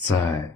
在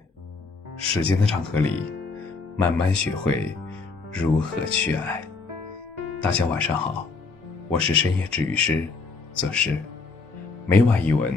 时间的长河里，慢慢学会如何去爱。大家晚上好，我是深夜治愈师则是每晚一文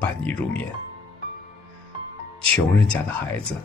伴你入眠。穷人家的孩子，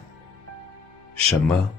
什么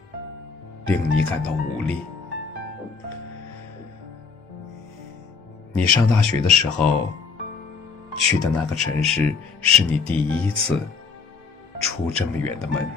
令你感到无力？你上大学的时候，去的那个城市是你第一次。出这么远的门，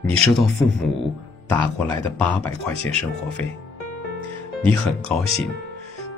你收到父母打过来的八百块钱生活费，你很高兴，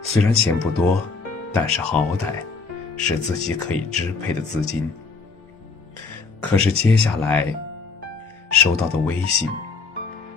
虽然钱不多，但是好歹是自己可以支配的资金。可是接下来收到的微信，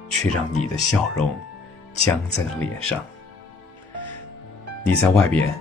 却让你的笑容僵在了脸上。你在外边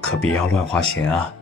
可别要乱花钱啊！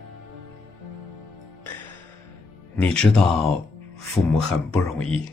你知道父母很不容易，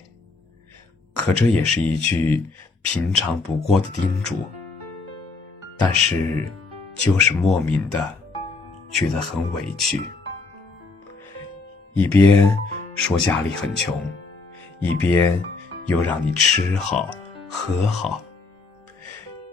可这也是一句平常不过的叮嘱。但是，就是莫名的觉得很委屈。一边说家里很穷，一边又让你吃好喝好。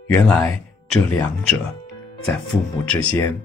原来这两者在父母之间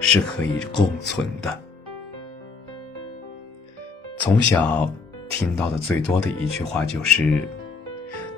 是可以共存的。从小听到的最多的一句话就是：“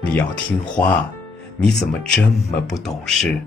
你要听话，你怎么这么不懂事？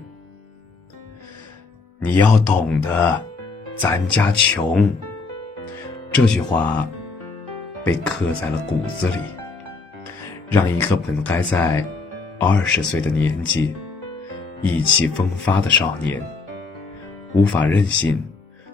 你要懂得，咱家穷。”这句话被刻在了骨子里，让一个本该在二十岁的年纪意气风发的少年无法任性，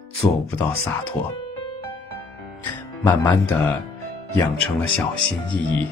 做不到洒脱。慢慢的，养成了小心翼翼、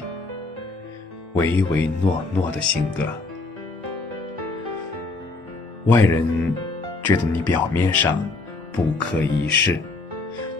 唯唯诺诺的性格。外人觉得你表面上不可一世，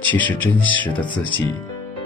其实真实的自己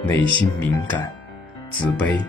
内心敏感、自卑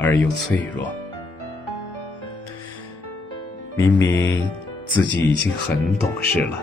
而又脆弱。明明自己已经很懂事了，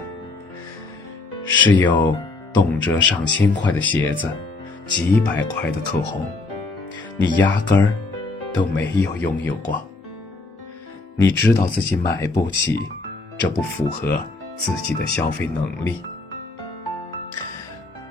是有动辄上千块的鞋子。几百块的口红，你压根儿都没有拥有过。你知道自己买不起，这不符合自己的消费能力。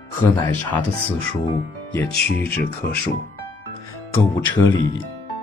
喝奶茶的次数也屈指可数，购物车里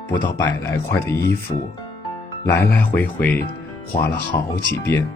不到百来块的衣服，来来回回花了好几遍，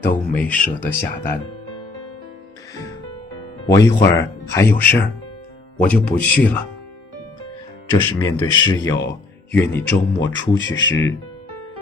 都没舍得下单。我一会儿还有事儿。我就不去了。这是面对室友约你周末出去时，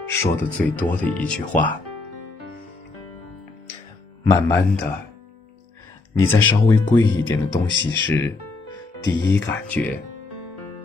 说的最多的一句话。慢慢的，你在稍微贵一点的东西时，第一感觉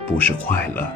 不是快乐，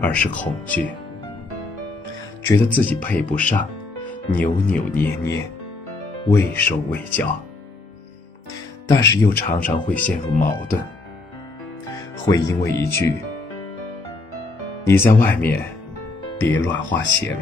而是恐惧，觉得自己配不上，扭扭捏捏，畏手畏脚。但是又常常会陷入矛盾，会因为一句“你在外面别乱花钱”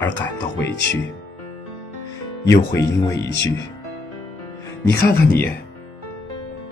而感到委屈，又会因为一句“你看看你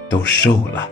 都瘦了，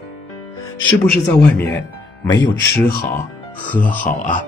是不是在外面没有吃好喝好啊？”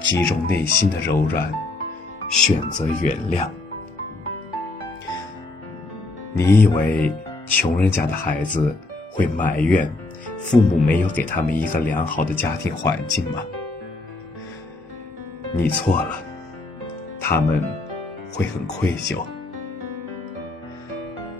击中内心的柔软，选择原谅。你以为穷人家的孩子会埋怨父母没有给他们一个良好的家庭环境吗？你错了，他们会很愧疚，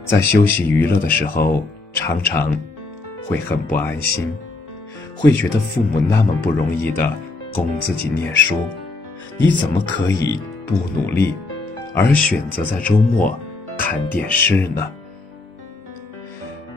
在休息娱乐的时候，常常会很不安心，会觉得父母那么不容易的供自己念书，你怎么可以不努力，而选择在周末？看电视呢，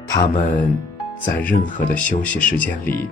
他们在任何的休息时间里，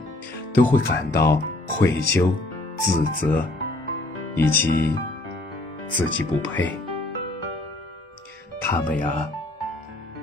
都会感到愧疚、自责，以及自己不配。他们呀，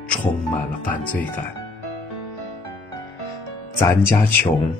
充满了犯罪感。咱家穷，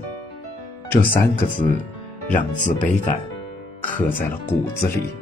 这三个字，让自卑感刻在了骨子里。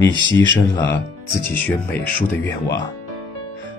你牺牲了自己学美术的愿望，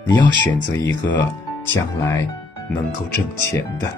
你要选择一个将来能够挣钱的，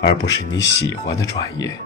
而不是你喜欢的专业，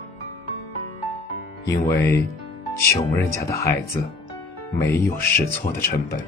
因为穷人家的孩子没有试错的成本。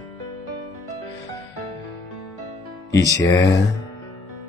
以前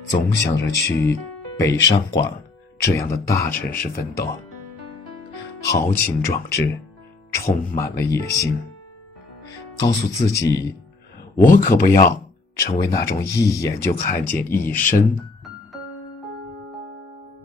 总想着去北上广这样的大城市奋斗，豪情壮志，充满了野心，告诉自己。我可不要成为那种一眼就看见一生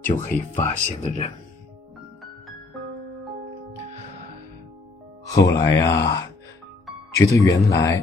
就可以发现的人。后来呀，觉得原来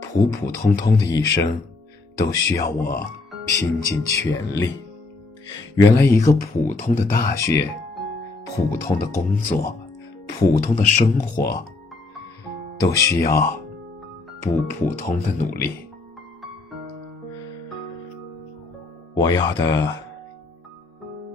普普通通的一生都需要我拼尽全力。原来一个普通的大学、普通的工作、普通的生活都需要。不普通的努力，我要的，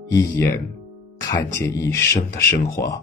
一眼看见一生的生活，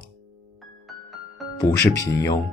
不是平庸，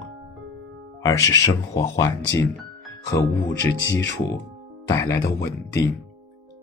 而是生活环境和物质基础带来的稳定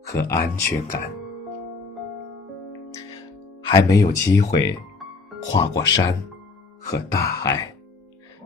和安全感。还没有机会跨过山和大爱，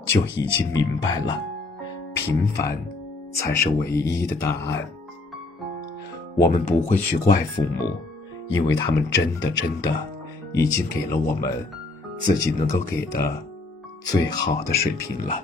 就已经明白了。平凡，才是唯一的答案。我们不会去怪父母，因为他们真的真的已经给了我们自己能够给的最好的水平了。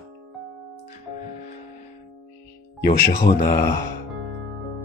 有时候呢，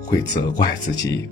会责怪自己，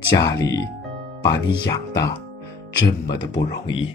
家里把你养大这么的不容易，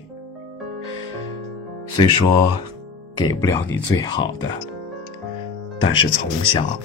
虽说给不了你最好的。但是从小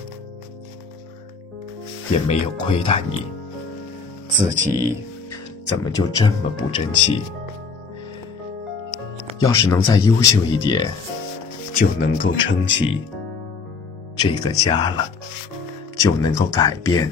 也没有亏待你，自己怎么就这么不争气？要是能再优秀一点，就能够撑起这个家了，就能够改变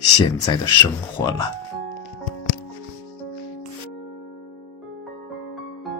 现在的生活了。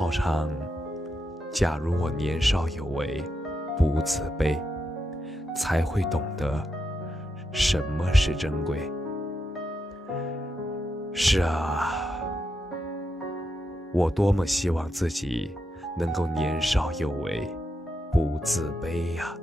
好唱，假如我年少有为。不自卑，才会懂得什么是珍贵。是啊，我多么希望自己能够年少有为，不自卑呀！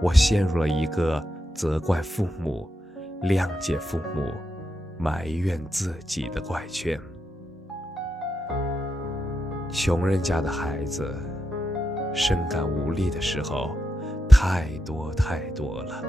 我陷入了一个责怪父母、谅解父母、埋怨自己的怪圈。穷人家的孩子。深感无力的时候，太多太多了。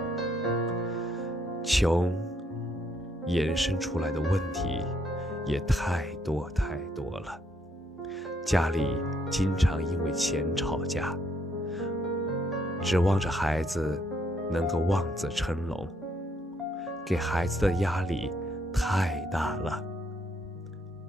穷延伸出来的问题也太多太多了。家里经常因为钱吵架，指望着孩子能够望子成龙，给孩子的压力太大了。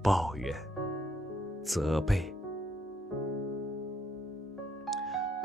抱怨、责备。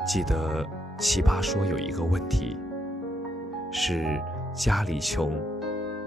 记得《奇葩说》有一个问题，是家里穷，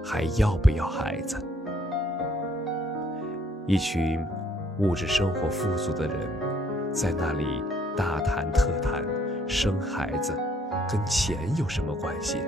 还要不要孩子？一群物质生活富足的人，在那里大谈特谈，生孩子跟钱有什么关系？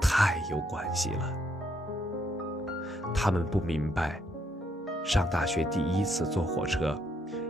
太有关系了。他们不明白，上大学第一次坐火车，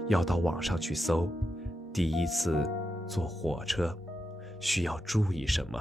要到网上去搜。第一次坐火车，需要注意什么？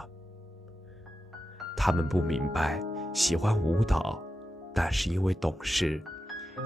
他们不明白，喜欢舞蹈，但是因为懂事，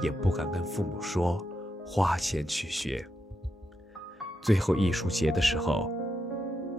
也不敢跟父母说，花钱去学。最后艺术节的时候，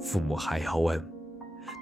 父母还要问：“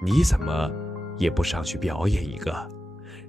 你怎么也不上去表演一个？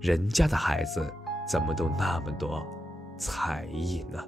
人家的孩子怎么都那么多才艺呢？”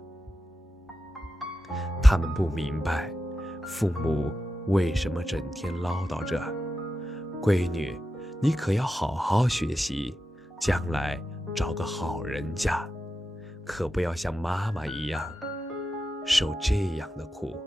他们不明白。父母为什么整天唠叨着：“闺女，你可要好好学习，将来找个好人家，可不要像妈妈一样受这样的苦。”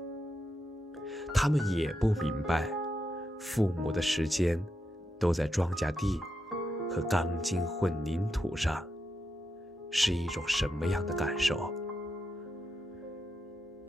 他们也不明白，父母的时间都在庄稼地和钢筋混凝土上，是一种什么样的感受？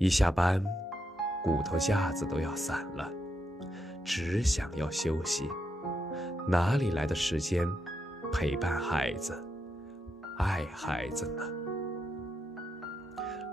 一下班。骨头架子都要散了，只想要休息，哪里来的时间陪伴孩子、爱孩子呢？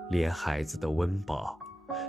连孩子的温饱、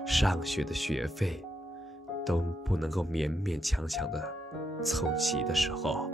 上学的学费都不能够勉勉强强的凑齐的时候，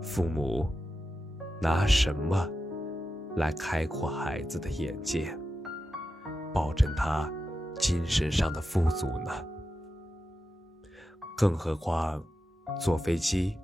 父母拿什么来开阔孩子的眼界，保证他精神上的富足呢？更何况，坐飞机、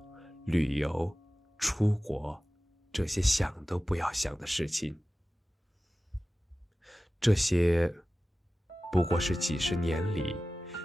旅游、出国，这些想都不要想的事情。这些不过是几十年里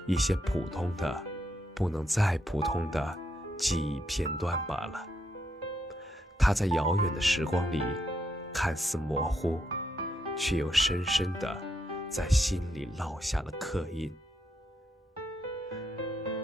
一些普通的、不能再普通的记忆片段罢了。他在遥远的时光里看似模糊，却又深深的在心里烙下了刻印。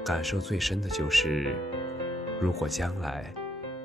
感受最深的就是，如果将来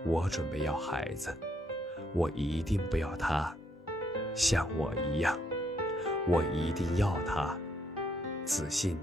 我准备要孩子，我一定不要他像我一样。我一定要他自信、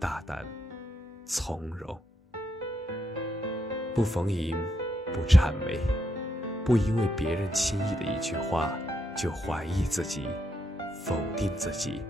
大胆、从容，不逢迎，不谄媚，不因为别人轻易的一句话就怀疑自己、否定自己。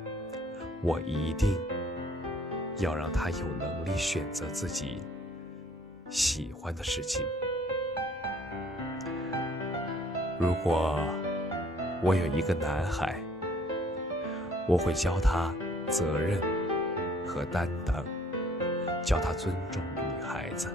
我一定要让他有能力选择自己喜欢的事情。如果我有一个男孩，我会教他责任和担当，教他尊重女孩子，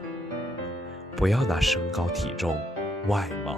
不要拿身高体重、外貌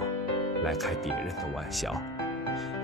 来开别人的玩笑，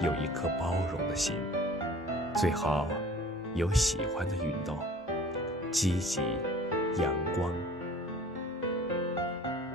有一颗包容的心，最好有喜欢的运动，积极、阳光。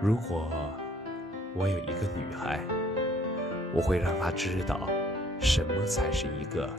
如果我有一个女孩，我会让她知道什么才是一个。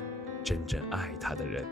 真正爱她的人，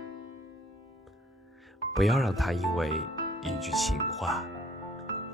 不要让她因为一句情话、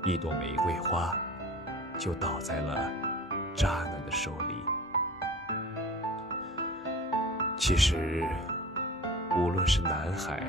一朵玫瑰花，就倒在了渣男的手里。其实，无论是男孩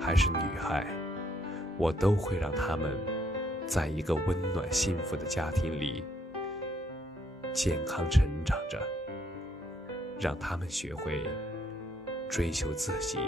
还是女孩，我都会让他们在一个温暖幸福的家庭里健康成长着，让他们学会。追求自己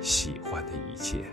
喜欢的一切，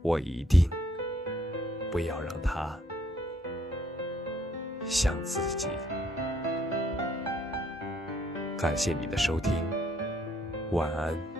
我一定不要让他像自己。感谢你的收听，晚安。